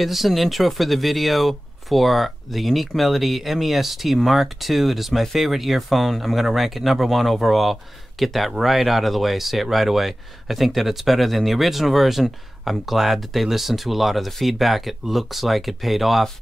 Okay, this is an intro for the video for the Unique Melody MEST Mark II. It is my favorite earphone. I'm going to rank it number one overall. Get that right out of the way, say it right away. I think that it's better than the original version. I'm glad that they listened to a lot of the feedback. It looks like it paid off.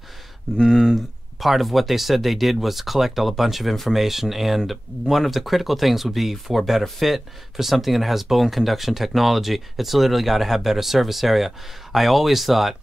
Mm, part of what they said they did was collect a bunch of information, and one of the critical things would be for better fit for something that has bone conduction technology. It's literally got to have better service area. I always thought,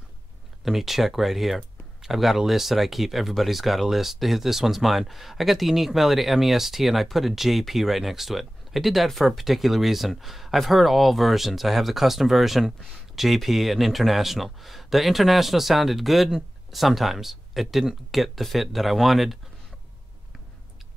let me check right here. I've got a list that I keep. Everybody's got a list. This one's mine. I got the Unique Melody MEST, and I put a JP right next to it. I did that for a particular reason. I've heard all versions. I have the custom version, JP, and international. The international sounded good sometimes it didn't get the fit that I wanted.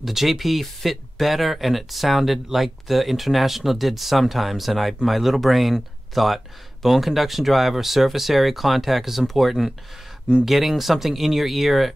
The JP fit better and it sounded like the International did sometimes and I my little brain thought bone conduction driver, surface area contact is important. Mm, getting something in your ear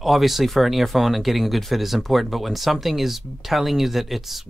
obviously for an earphone and getting a good fit is important, but when something is telling you that it's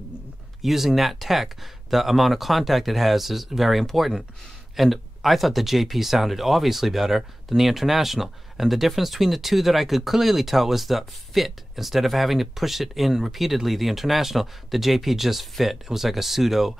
using that tech, the amount of contact it has is very important. And I thought the JP sounded obviously better than the International. And the difference between the two that I could clearly tell was the fit. Instead of having to push it in repeatedly, the International, the JP just fit. It was like a pseudo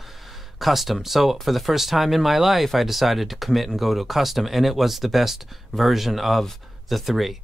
custom. So for the first time in my life, I decided to commit and go to a custom, and it was the best version of the three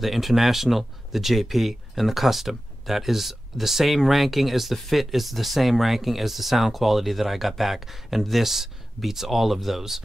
the International, the JP, and the custom. That is the same ranking as the fit, is the same ranking as the sound quality that I got back, and this beats all of those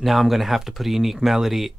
now I'm going to have to put a unique melody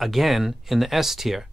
again in the S tier.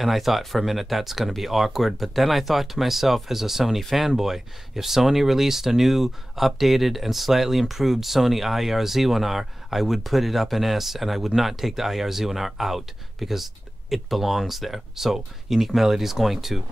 And I thought for a minute that's going to be awkward. But then I thought to myself, as a Sony fanboy, if Sony released a new, updated, and slightly improved Sony IER Z1R, I would put it up in S and I would not take the IER Z1R out because it belongs there. So Unique Melody is going to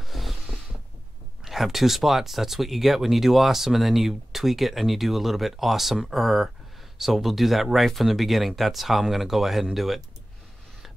have two spots. That's what you get when you do awesome and then you tweak it and you do a little bit awesome er so we'll do that right from the beginning. That's how I'm going to go ahead and do it.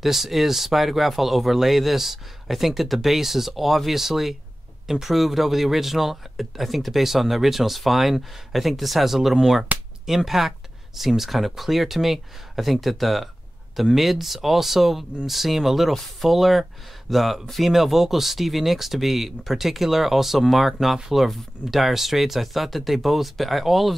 This is Spidergraph. I'll overlay this. I think that the bass is obviously improved over the original. I think the bass on the original is fine. I think this has a little more impact. Seems kind of clear to me. I think that the the mids also seem a little fuller. The female vocals, Stevie Nicks to be particular, also Mark Knopfler of Dire Straits. I thought that they both, I, all of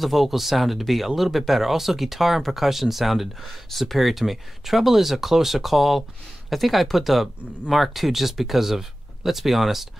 the vocals sounded to be a little bit better. Also, guitar and percussion sounded superior to me. Treble is a closer call. I think I put the Mark II just because of, let's be honest,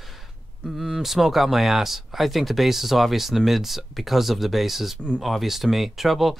Mm, smoke out my ass. I think the bass is obvious in the mids because of the bass is obvious to me. Treble,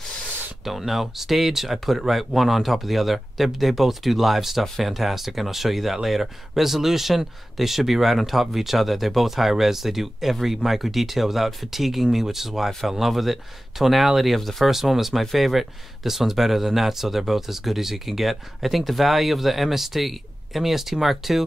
don't know. Stage, I put it right one on top of the other. They, they both do live stuff fantastic, and I'll show you that later. Resolution, they should be right on top of each other. They're both high res. They do every micro detail without fatiguing me, which is why I fell in love with it. Tonality of the first one was my favorite. This one's better than that, so they're both as good as you can get. I think the value of the MST, MEST Mark II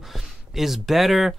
is better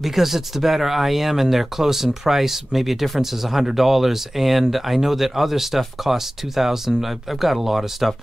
because it's the better I am and they're close in price. Maybe a difference is a hundred dollars, and I know that other stuff costs two thousand. I've, I've got a lot of stuff.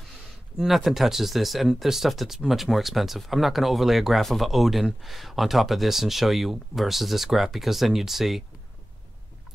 Nothing touches this, and there's stuff that's much more expensive. I'm not going to overlay a graph of Odin on top of this and show you versus this graph because then you'd see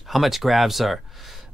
how much grabs are.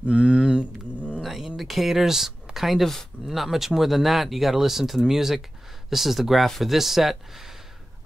Mm, indicators, kind of, not much more than that. You got to listen to the music. This is the graph for this set.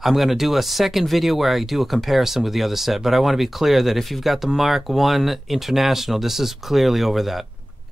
I'm going to do a second video where I do a comparison with the other set, but I want to be clear that if you've got the Mark 1 International, this is clearly over that.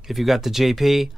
If you've got the JP,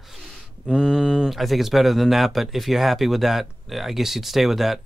mm, I think it's better than that, but if you're happy with that, I guess you'd stay with that.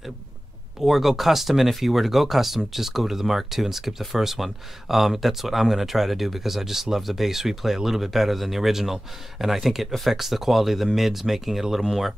Or go custom, and if you were to go custom, just go to the Mark II and skip the first one. Um, that's what I'm going to try to do because I just love the bass replay a little bit better than the original, and I think it affects the quality of the mids, making it a little more.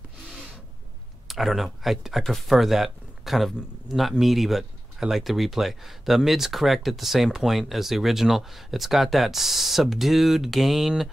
I don't know. I I prefer that kind of not meaty, but I like the replay. The mid's correct at the same point as the original. It's got that subdued gain,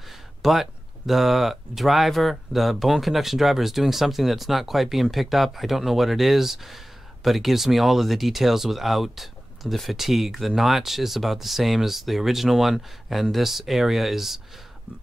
but the driver, the bone conduction driver, is doing something that's not quite being picked up. I don't know what it is, but it gives me all of the details without the fatigue. The notch is about the same as the original one, and this area is,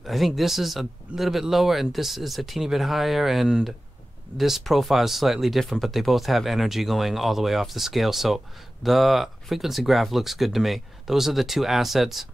I think this is a little bit lower, and this is a teeny bit higher, and this profile is slightly different, but they both have energy going all the way off the scale. So the frequency graph looks good to me. Those are the two assets.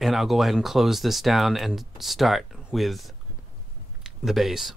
And I'll go ahead and close this down and start with the bass.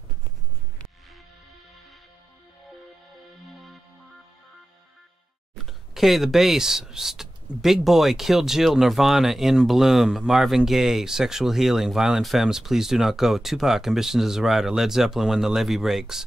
Okay, the bass. Big Boi, Kill Jill, Nirvana, In Bloom, Marvin Gaye, Sexual Healing, Violent Femmes, Please Do Not Go, Tupac, Ambitions as a Rider, Led Zeppelin, When the Levee Breaks,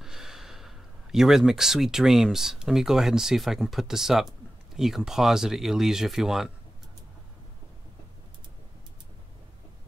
Eurythmics, Sweet Dreams. Let me go ahead and see if I can put this up. You can pause it at your leisure if you want.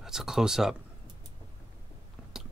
That's a close up.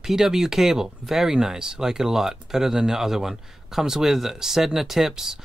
PW cable, very nice. Like it a lot. Better than the other one. Comes with Sedna tips,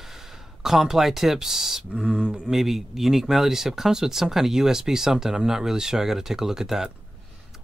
Comply tips, mm, maybe unique melody tip. Comes with some kind of USB something. I'm not really sure. I got to take a look at that.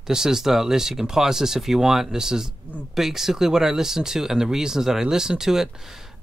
This is the list. You can pause this if you want. This is basically what I listen to and the reasons that I listen to it.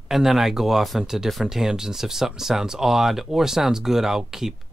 And then I go off into different tangents. If something sounds odd or sounds good, I'll keep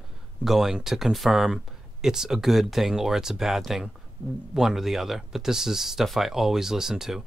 going to confirm it's a good thing or it's a bad thing, one or the other. But this is stuff I always listen to.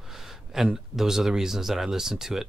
And those are the reasons that I listen to it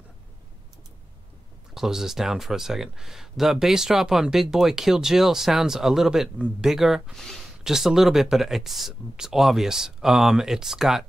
close this down for a second. The bass drop on Big Boi Kill Jill sounds a little bit bigger, just a little bit, but it's, it's obvious. Um, it's got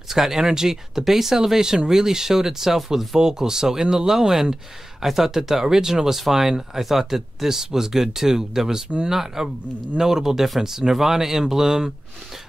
it's got energy. The bass elevation really showed itself with vocals. So in the low end, I thought that the original was fine. I thought that this was good too. There was not a notable difference. Nirvana in Bloom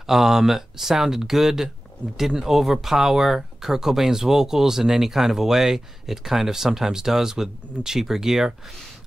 um, sounded good didn't overpower Kurt Cobain's vocals in any kind of a way. It kind of sometimes does with cheaper gear.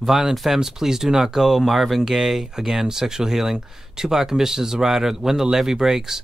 Violent Femmes, Please Do Not Go, Marvin Gaye, again, Sexual Healing, Tupac Ambitions the Rider, When the Levee Breaks.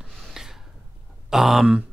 Um,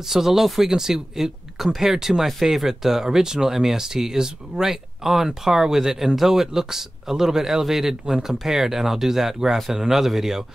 so the low frequency, it, compared to my favorite, the original MEST, is right on par with it. And though it looks a little bit elevated when compared, and I'll do that graph in another video,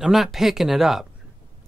I'm not picking it up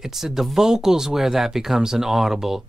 it's the vocals where that becomes an audible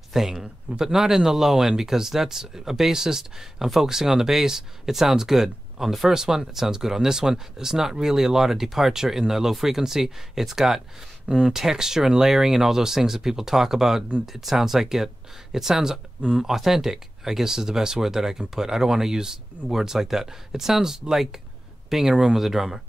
thing, but not in the low end because that's a bassist. I'm focusing on the bass. It sounds good on the first one. It sounds good on this one. There's not really a lot of departure in the low frequency. It's got mm, texture and layering and all those things that people talk about. It sounds like it. It sounds mm, authentic. I guess is the best word that I can put. I don't want to use words like that. It sounds like being in a room with a drummer.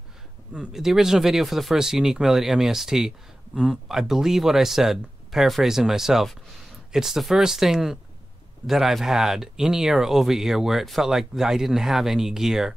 Mm, the original video for the first Unique Melody MEST I believe what I said, paraphrasing myself. It's the first thing that I've had in ear or over ear where it felt like I didn't have any gear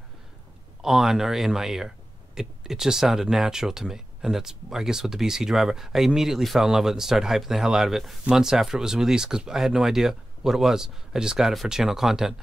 on or in my ear. It it just sounded natural to me. And that's, I guess, with the BC driver. I immediately fell in love with it and started hyping the hell out of it months after it was released because I had no idea what it was. I just got it for channel content.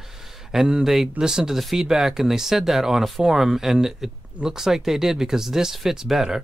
And they listened to the feedback and they said that on a forum, and it looks like they did because this fits better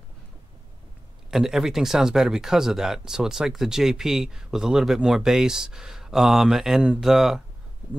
and everything sounds better because of that. So it's like the JP with a little bit more bass, um, and the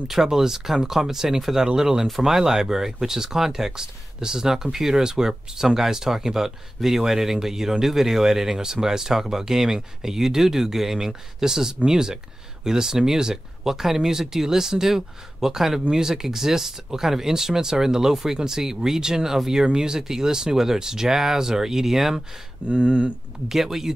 treble is kind of compensating for that a little. And for my library, which is context, this is not computers where some guys talking about video editing, but you don't do video editing, or some guys talk about gaming and you do do gaming. This is music. We listen to music. What kind of music do you listen to? What kind of music exists? What kind of instruments are in the low frequency region of your music that you listen to, whether it's jazz or EDM? Mm, get what you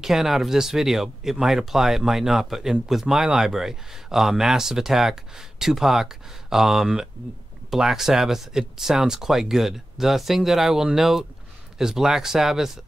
can out of this video. It might apply, it might not. But in, with my library, uh, Massive Attack, Tupac, um, Black Sabbath, it sounds quite good. The thing that I will note is Black Sabbath,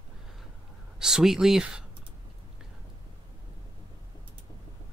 Sweet Leaf.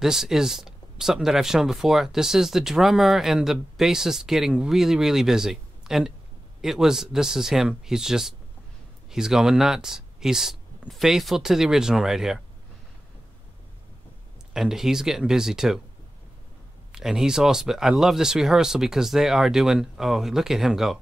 This is something that I've shown before. This is the drummer and the bassist getting really, really busy. And it was, this is him. He's just, he's going nuts. He's faithful to the original right here. And he's getting busy too. And he's also, but I love this rehearsal because they are doing, oh, look at him go.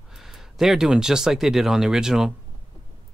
They are doing just like they did on the original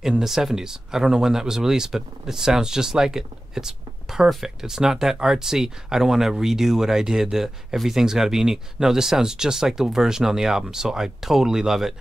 in the 70s. I don't know when that was released, but it sounds just like it. It's perfect. It's not that artsy. I don't want to redo what I did. Uh, everything's got to be unique. No, this sounds just like the version on the album, so I totally love it.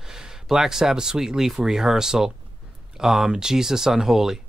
Black Sabbath Sweet Leaf Rehearsal, um, Jesus Unholy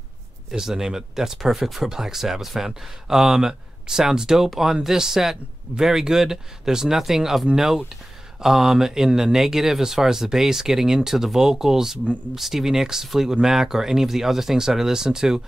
is the name of it. That's perfect for a Black Sabbath fan. Um, sounds dope on this set. Very good. There's nothing of note. Um, in the negative, as far as the bass getting into the vocals, Stevie Nicks, Fleetwood Mac, or any of the other things that I listen to,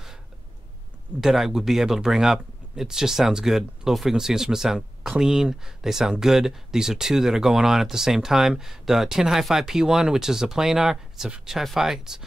that I would be able to bring up. It just sounds good. Low frequency instruments sound clean. They sound good. These are two that are going on at the same time. The Tin Hi-Fi P1, which is a planar, it's a hi-fi. It's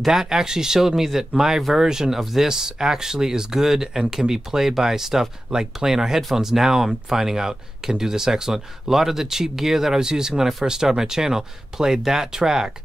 that actually showed me that my version of this actually is good and can be played by stuff like planar headphones. Now I'm finding out can do this excellent. A lot of the cheap gear that I was using when I first started my channel played that track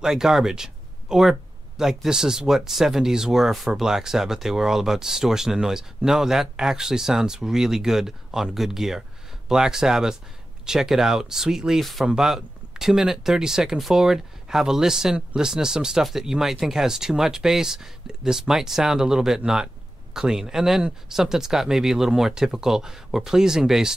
like garbage. Or like this is what 70s were for Black Sabbath. They were all about distortion and noise. No, that actually sounds really good on good gear. Black Sabbath, check it out. Sweet Leaf from about 2 minute 30 second forward have a listen, listen to some stuff that you might think has too much bass. This might sound a little bit not clean. And then something that's got maybe a little more typical or pleasing bass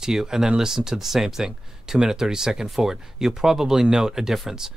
to you, and then listen to the same thing, 2 minute 30 second forward. You'll probably note a difference.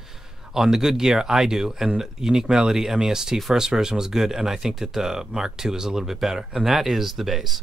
On the good gear, I do, and Unique Melody MEST first version was good, and I think that the Mark II is a little bit better, and that is the bass.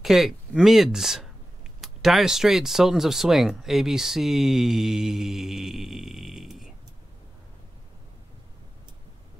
Okay, mids. Dire Straits, Sultans of Swing, ABC.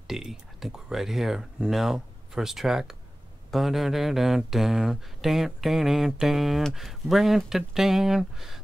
D. I think we're right here. No. First track.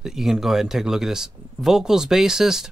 You can go ahead and take a look at this. Vocals bassist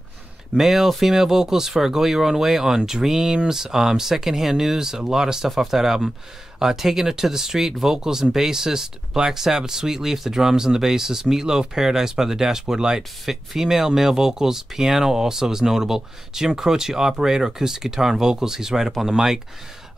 male, female vocals for Go Your Own Way on Dreams, um, Secondhand News, a lot of stuff off that album. Uh, Taking It to the Street, vocals and bassist, Black Sabbath, Sweet Leaf, the drums and the bassist, Meatloaf, Paradise by the Dashboard Light, f- female, male vocals, piano also is notable. Jim Croce, operator, acoustic guitar and vocals, he's right up on the mic.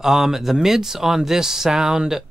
Um, the mids on this sound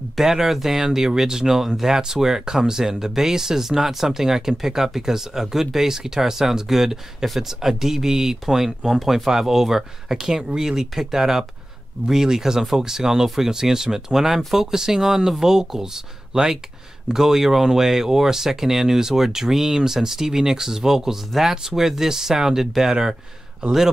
better than the original, and that's where it comes in. The bass is not something I can pick up because a good bass guitar sounds good if it's a dB point 1.5 over. I can't really pick that up really because I'm focusing on low frequency instruments. When I'm focusing on the vocals, like Go Your Own Way or Secondhand News or Dreams and Stevie Nicks' vocals, that's where this sounded better a little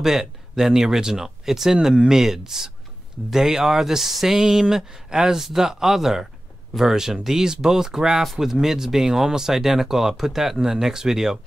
bit than the original. It's in the mids. They are the same as the other version. These both graph with mids being almost identical. I'll put that in the next video.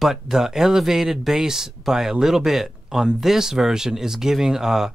But the elevated bass by a little bit on this version is giving a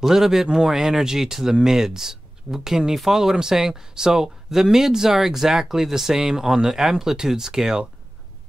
little bit more energy to the mids. Can you follow what I'm saying? So the mids are exactly the same on the amplitude scale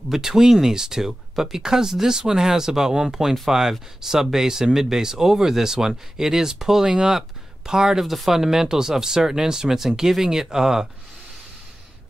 between these two, but because this one has about 1.5 sub bass and mid bass over this one, it is pulling up part of the fundamentals of certain instruments and giving it a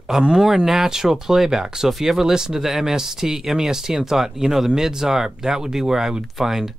a more natural playback. So if you ever listened to the MST MEST and thought, you know, the mids are that would be where I would find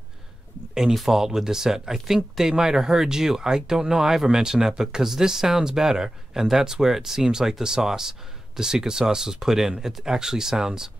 any fault with the set. I think they might have heard you. I don't know I ever mentioned that because this sounds better and that's where it seems like the sauce, the secret sauce was put in. It actually sounds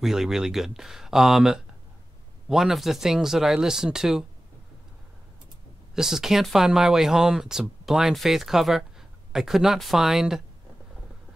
really, really good. Um, one of the things that I listen to, this is Can't Find My Way Home. It's a Blind Faith cover. I could not find.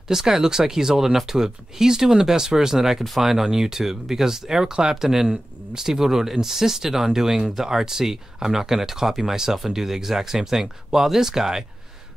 This guy looks like he's old enough to have. He's doing the best version that I could find on YouTube because Eric Clapton and Steve Winwood insisted on doing the artsy. I'm not going to copy myself and do the exact same thing. While this guy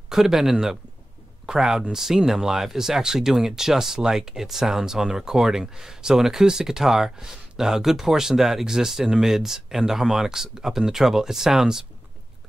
could have been in the crowd and seen them live is actually doing it just like it sounds on the recording. So an acoustic guitar, a good portion of that exists in the mids and the harmonics up in the treble. It sounds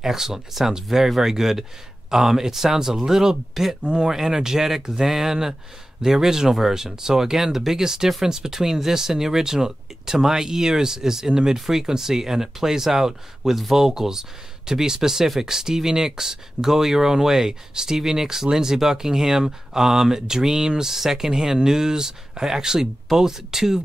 excellent. It sounds very, very good. Um, it sounds a little bit more energetic than the original version. So again, the biggest difference between this and the original, to my ears, is in the mid frequency, and it plays out with vocals. To be specific, Stevie Nicks, Go Your Own Way, Stevie Nicks, Lindsey Buckingham, um, Dreams, Secondhand News, actually both two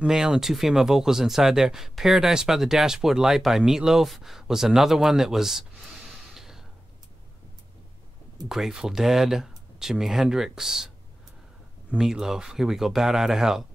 male and two female vocals inside there. Paradise by the Dashboard Light by Meatloaf was another one that was Grateful Dead, Jimi Hendrix, Meatloaf. Here we go, Bat Out of Hell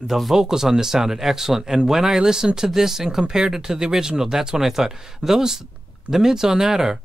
the vocals on this sounded excellent. And when I listened to this and compared it to the original, that's when I thought those the mids on that are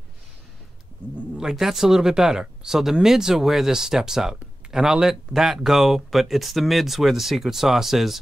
like that's a little bit better. So the mids are where this steps out. And I'll let that go, but it's the mids where the secret sauce is.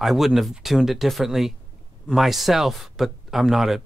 I wouldn't have tuned it differently myself, but I'm not a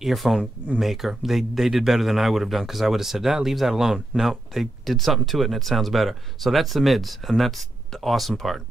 earphone maker. They they did better than I would have done because I would have said, "Ah, leave that alone." No, they did something to it and it sounds better. So that's the mids, and that's the awesome part.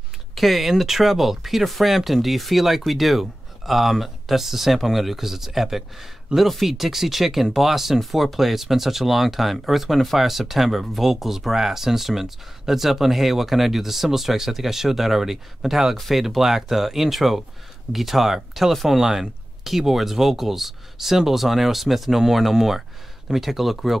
Okay, in the treble, Peter Frampton, Do You Feel Like We Do? Um, that's the sample I'm going to do because it's epic. Little Feat, Dixie Chicken, Boston, Foreplay, It's Been Such a Long Time, Earth, Wind, and Fire, September, vocals, brass, instruments, Led Zeppelin, Hey, What Can I Do, The Cymbal Strikes, I think I showed that already, Metallica, Fade to Black, the intro, guitar, telephone line, keyboards, vocals, cymbals on Aerosmith, No More, No More. Let me take a look real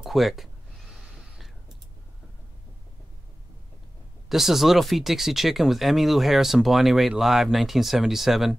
quick. This is Little Feat Dixie Chicken with Emmylou Harris and Bonnie Raitt live 1977.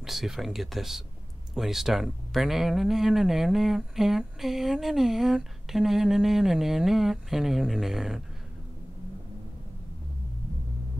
Let's see if I can get this when he's starting.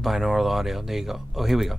Binaural audio. There you go. Oh, here we go.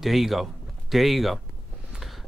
There you go. There you go.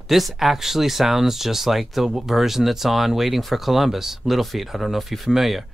This actually sounds just like the version that's on Waiting for Columbus, Little Feat. I don't know if you're familiar.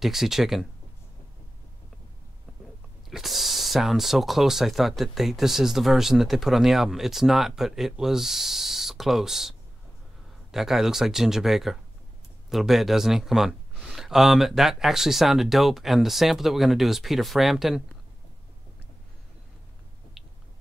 Dixie Chicken. It sounds so close. I thought that they this is the version that they put on the album. It's not, but it was close. That guy looks like Ginger Baker. A little bit, doesn't he? Come on. Um, that actually sounded dope. And the sample that we're going to do is Peter Frampton.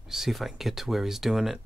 See if I can get to where he's doing it.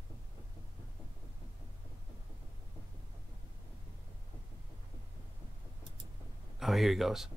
Oh, here he goes.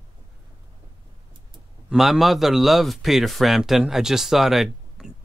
My mother loved Peter Frampton. I just thought I'd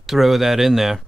throw that in there.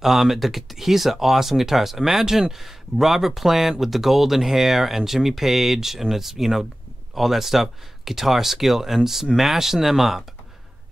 Um, the, he's an awesome guitarist. Imagine Robert Plant with the golden hair and Jimmy Page and it's you know all that stuff, guitar skill, and smashing them up.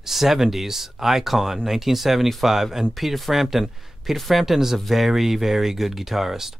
70s icon, 1975, and Peter Frampton. Peter Frampton is a very very good guitarist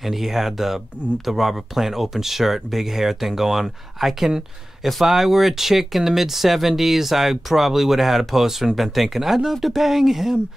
and he had the the Robert Plant open shirt, big hair thing going. I can, if I were a chick in the mid '70s, I probably would have had a poster and been thinking, I'd love to bang him.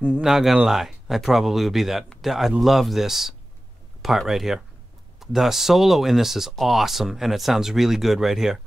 Not gonna lie, I probably would be that. I love this part right here. The solo in this is awesome, and it sounds really good right here.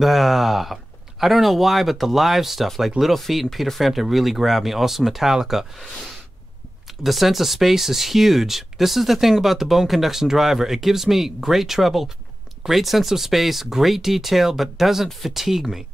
I don't know why, but the live stuff, like Little Feat and Peter Frampton, really grabbed me. Also, Metallica. The sense of space is huge. This is the thing about the bone conduction driver. It gives me great treble, great sense of space, great detail, but doesn't fatigue me.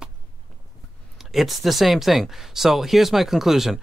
It's the same thing. So here's my conclusion: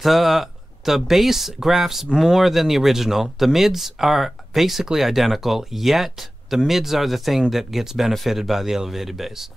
the the bass graphs more than the original. The mids are basically identical, yet the mids are the thing that gets benefited by the elevated bass.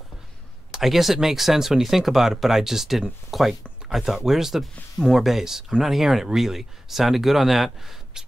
I guess it makes sense when you think about it, but I just didn't quite. I thought, where's the more bass? I'm not hearing it really. Sounded good on that.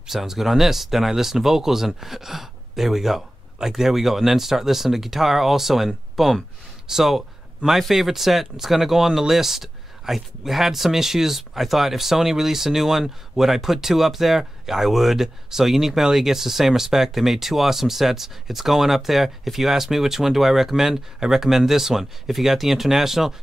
Sounds good on this. Then I listen to vocals and there we go. Like there we go. And then start listening to guitar also and boom. So my favorite set, it's going to go on the list. I th- had some issues. I thought if Sony released a new one, would I put two up there? I would. So Unique Melody gets the same respect. They made two awesome sets. It's going up there. If you ask me which one do I recommend, I recommend this one. If you got the International,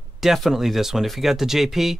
definitely this one. If you got the JP,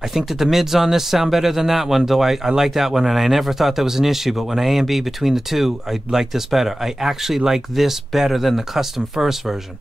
I think that the mids on this sound better than that one, though I, I like that one and I never thought that was an issue. But when I A and B between the two, I like this better. I actually like this better than the custom first version.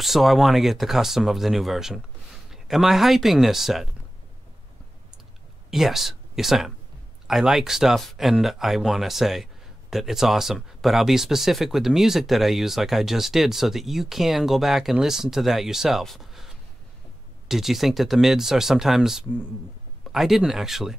So I want to get the custom of the new version. Am I hyping this set? Yes, yes, I am. I like stuff and I want to say that it's awesome, but I'll be specific with the music that I use, like I just did, so that you can go back and listen to that yourself. Did you think that the mids are sometimes. I didn't actually.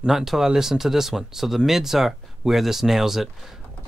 Not until I listened to this one. So the mids are where this nails it.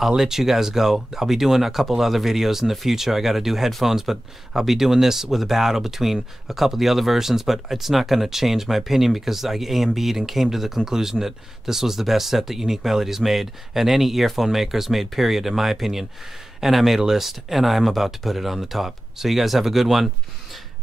I'll let you guys go. I'll be doing a couple other videos in the future. I got to do headphones, but I'll be doing this with a battle between a couple of the other versions. But it's not going to change my opinion because I A and B'd and came to the conclusion that this was the best set that Unique Melodies made and any earphone makers made. Period, in my opinion. And I made a list, and I'm about to put it on the top. So you guys have a good one.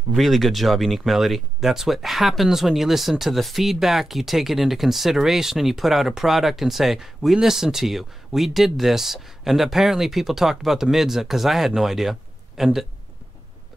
Really good job, Unique Melody. That's what happens when you listen to the feedback. You take it into consideration and you put out a product and say, We listened to you. We did this. And apparently, people talked about the mids because I had no idea. And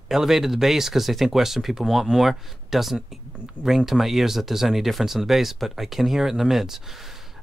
elevated the bass because they think Western people want more. Doesn't ring to my ears that there's any difference in the bass, but I can hear it in the mids.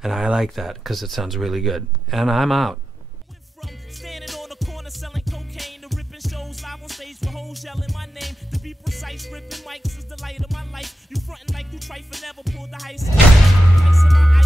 And I like that because it sounds really good. And I'm out. Standing on the corner selling cocaine ripping shows live on stage my be ripping mics is the light of my life. You frontin' like you trifling, never pulled the heist.